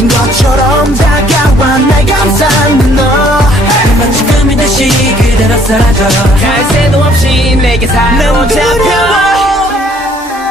날 가진 것처럼 다가와 날 감싸는 너. 난 지금이 다시 그대로 사라져. 갈 새도 없이 내게 사로잡혀.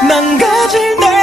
망가질 내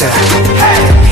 coaster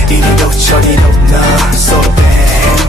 이리도 저리도 너 So bad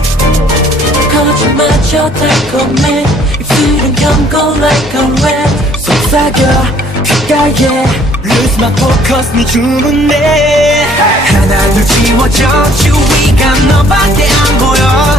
거짓마저 달콤해. 입술은 경고 like a red 속삭여 귓가에. Lose my focus 네 주문에. 하나 둘 지워져 주위가 너밖에 안 보여.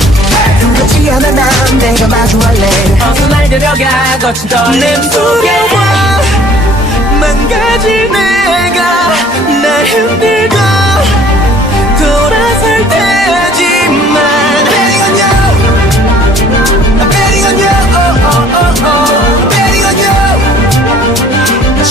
두렵지 않아 난 내가 마주할래. 어서 날 데려가 거친 떨림 속에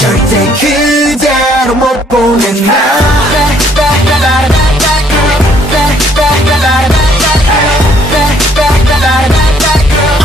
절대 그대로 못 보낸 나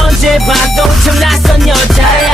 언제 봐도 참 낯선 여자야.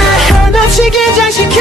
날 한없이 긴장시켜.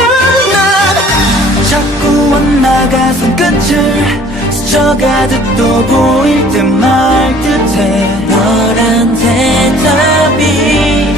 난 자꾸 원 나가 손끝을 스쳐가듯 또 보일 듯 말 듯해. 너란 대답이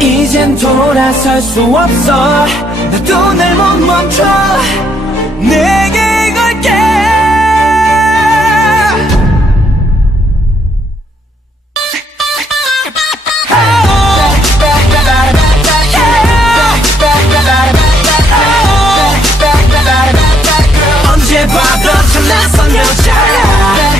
이젠 돌아설 수 없어. 나도 날못 멈춰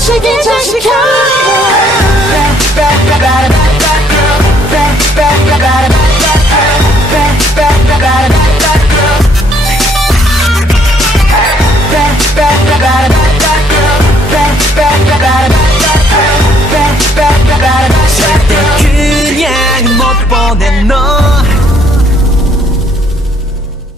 Take it, touch the